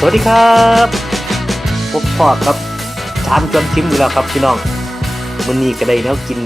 สวัสดีครับพบพ่อครับชามจนชิมอยู่แล้วครับพี่น้องมื้อนี้ก็ได้แนวกิน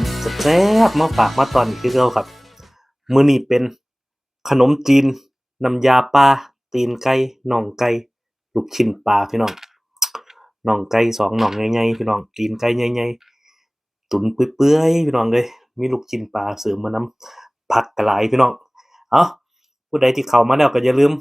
แซ่บมาฝากมาตอนนี้คือเราครับมื้อนี้เป็นขนมจีนน้ำยาปลาตีนไก่น่องไก่ลูกชิ้นปลาพี่น้องน่องไก่สองน่องใหญ่ๆพี่น้องตีนไก่ใหญ่ๆตุ๋นเปื่อยๆพี่น้องเลยมีลูกชิ้นปลาเสริมมาน้ำผักกระหลพี่น้อง เอาผู้ใดที่เข้ามาแล้วก็อย่าลืม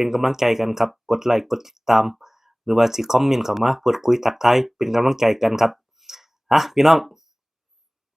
เป็นกำลังใจกันครับ กดไลค์กดติดตาม หรือว่าสิคอมเมนต์เข้ามาพูดคุยทักทายเป็นกำลังใจกันครับฮะพี่น้อง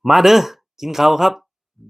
มาเด้อกินข้าวครับ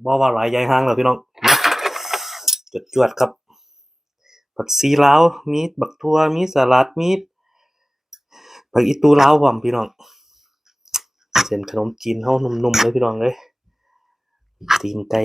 บ่ว่าหลายยายห้างแล้วพี่น้องจดจวดครับผักซีลาวมีบักทั่วมีสลัดมีผักอีตูลาวพร้อมพี่น้องเส้นขนมจีนเฮานุ่มๆเลยพี่น้องเลยตีนไก่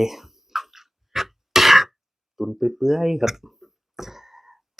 ตุนเปื่อยๆครับ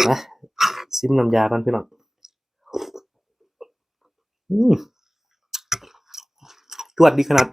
นะซิมน้ำยากันพี่น้องอืมจวดดีขนาด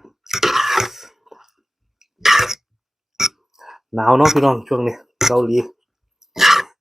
หนาวเนาะพี่น้องช่วงนี้เกาหลี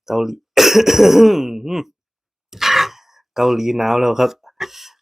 เกาหลีเกาหลีหนาวแล้วครับ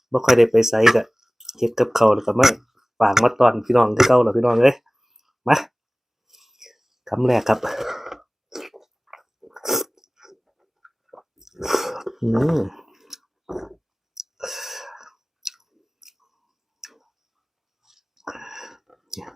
ไม่ค่อยได้ไปไซต์กะเฮ็ดกับเขาแล้วก็มาฝากมาตอนพี่น้องที่เก่าแล้วพี่น้องเอ้ยมาคำแรกครับ อืม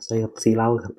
ใส่กับซีเล้าครับ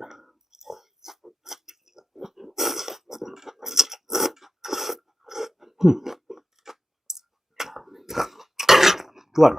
จวด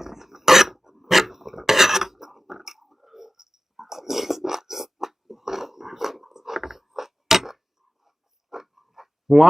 หัว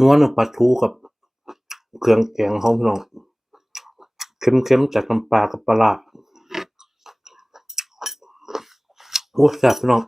นัวเนื้อปลาทูกับเครื่องแกงเขาพี่น้องเค็มๆจากน้ำปลากับปลาโอ้แซ่บพี่น้อง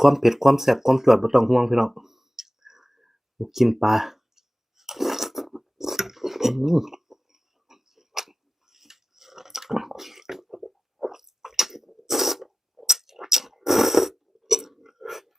ความเผ็ดความแซ่บความจวดไม่ต้องห่วงพี่น้องกินปลาอืมอืม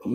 ปว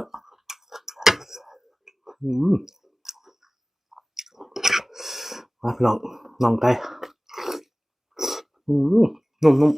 ดอืมมาพี่น้องน้องไก่อืมนุ่มนุ่ม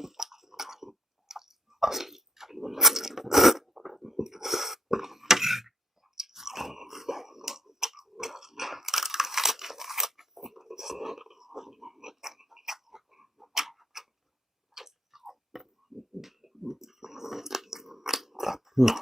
อืม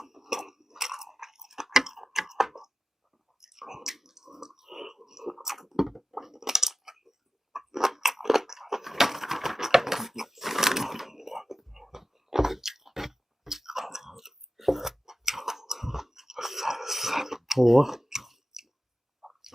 โห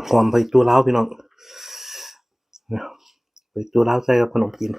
หอมไปตัวเล้าพี่น้องไปตัวเล้าใส่กับขนมจีน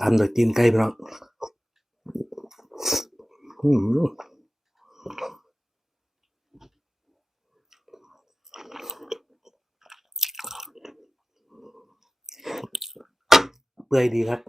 ตามโดยตีนไก่พี่น้องอืมเปื่อยดีครับ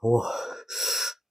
โอ้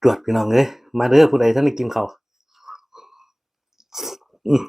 จวดพี่น้องเอ้ยมาเด้อผู้ใดท่านได้กินเขาอืม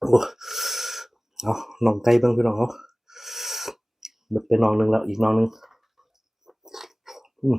โอ้เอา นองไก่เบ้างพี่น้องเขาเบิดไปน้องหนึงแล้วอีกนองหนึงอืม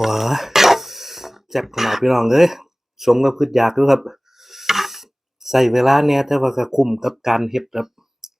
ว้าแจ็บขนาดพี่น้องเลยสมกับพืชอยากด้วยครับ ใส่เวลาเนี่ยแต่ว่าก็คุ้มกับการเห็ดครับ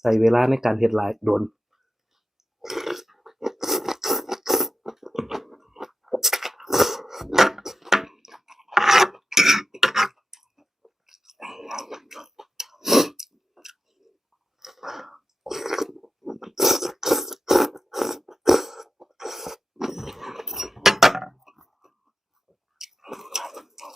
ใส่เวลาในการเห็ดหลายโดน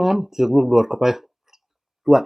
น้ำถึกลูกโดดเข้าไปตรวจ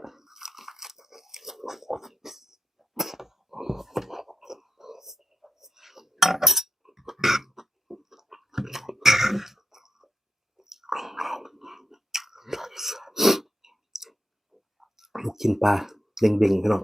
ลูกกินปลาเบ่งๆพี่น้อง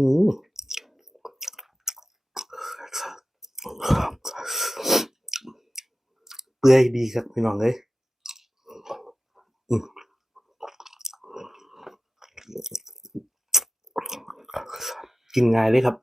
อืมเปื่อยดีครับพี่น้องเลยอืมกินง่ายเลยครับ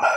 ฮ่า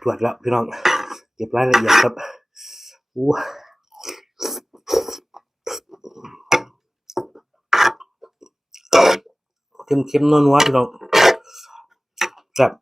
ตรวจแล้วพี่น้อง เก็บรายละเอียดครับอู้เค็มเค็มนัวๆพี่น้องแบบ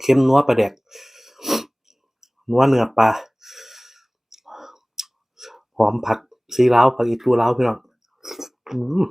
เค็มนัวปลาแดกนัวเนื้อปลาหอมผักซีล้าวผักอีตูล้าวพี่น้อง อืม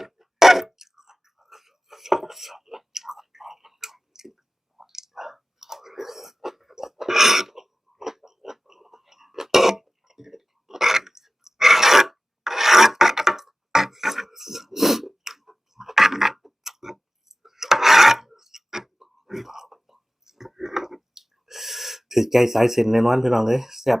ถือใจสายเส้นในนอนพี่น้องเลยแซ่บ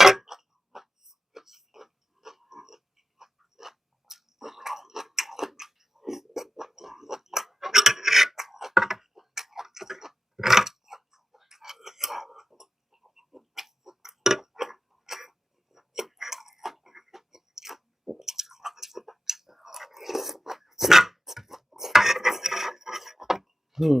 อืม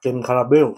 เต็มคาราเบล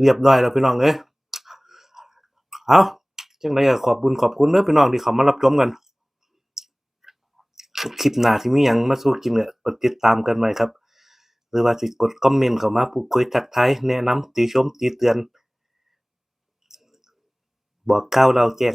เรียบร้อยแล้วพี่น้องเอ้ยเอาจังไดก็ขอบบุญขอบคุณเด้อพี่น้องที่เขามารับชมกัน คลิปหน้าที่มีหยังมาสู้กินเนี่ยกดติดตามกันไว้ครับ หรือว่าสิกดคอมเมนต์เข้ามาพูดคุยทักทายแนะนำติชมติเตือน บอกกล่าวเราแจ้ง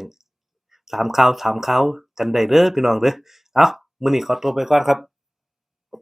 ถามข่าวถามข่าวกันได้เด้อพี่น้องเด้อเอามื้อนี้ขอตัวไปก่อนครับ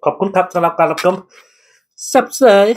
ขอบคุณครับสำหรับการรับชมสับเสย